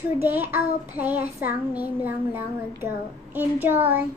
Today I'll play a song named Long Long Ago. Enjoy!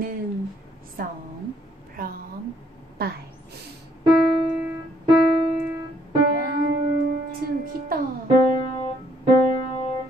หนึ่งสองพร้อม ไป one two คิดต่อ one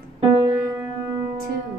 two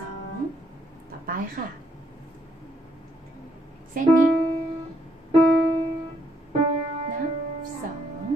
สองต่อไปค่ะ เส้นนี้นะสอง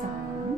สอง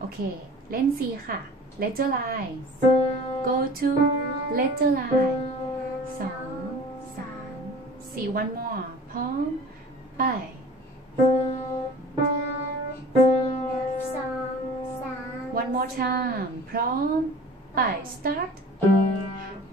โอเค เล่นซีค่ะ letter line go to letter line สองสามสี่ one more พร้อม ไป one more time พร้อม ไป start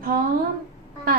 พร้อม ไป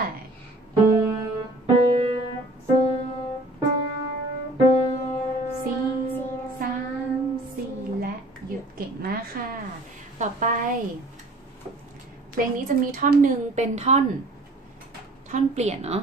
สี่สามสี่และหยุดเก่งมากค่ะ ต่อไป เพลงนี้จะมีท่อนหนึ่งเป็นท่อน ท่อนเปลี่ยนเนาะ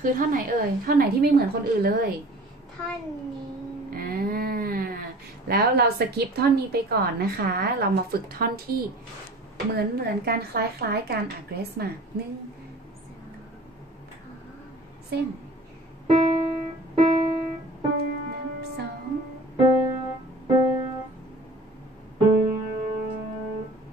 คือท่อนไหนเอ่ยท่อนไหนที่ไม่เหมือนคนอื่นเลย ท่อนนี้อ่าแล้วเราสกิปท่อนนี้ไปก่อนนะคะ เรามาฝึกท่อนที่เหมือนเหมือนการคล้ายคล้ายการอะเกรสมาหนึ่งเส้น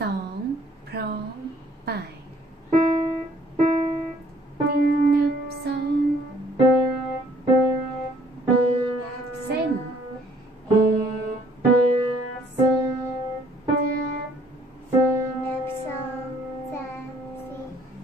สองพร้อม ไปติงนับสองมีเส้นเฮซีซีนับสองสาม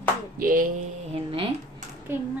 สี่เย่เห็นไหมเก่งมาก